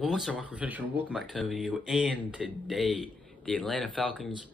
What's up, Michael Finishing? Welcome back to a video. And today, the Atlanta Falcons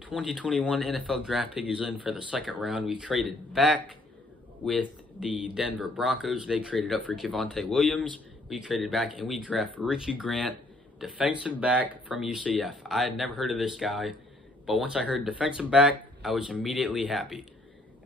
2021 NFL Draft pick is in for the second round. We traded back with the Denver Broncos. They traded up for Javonte Williams. We traded back and we drafted Richie Grant, defensive back from UCF. I had never heard of this guy, but once I heard defensive back, I was immediately happy.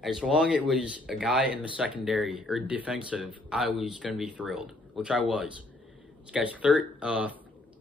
As long as it was a guy in the secondary or defensive, I was going to be thrilled, which I was. This guy's third, uh,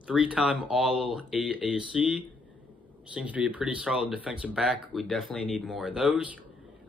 three-time All AAC. Seems to be a pretty solid defensive back. We definitely need more of those.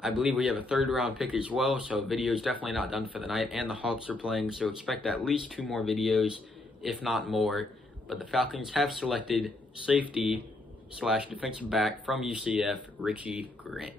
I believe we have a third round pick as well, so video is definitely not done for the night. And the Hawks are playing, so expect at least two more videos, if not more. But the Falcons have selected safety slash defensive back from UCF, Richie Grant.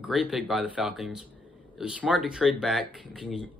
Great pick by the Falcons. It was smart to trade back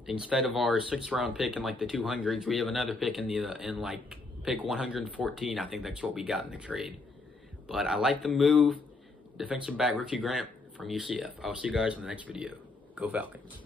instead of our sixth round pick in like the 200s. We have another pick in the uh, in like pick 114. I think that's what we got in the trade. But I like the move. Defensive back Richie Grant from UCF. I'll see you guys in the next video. Go Falcons.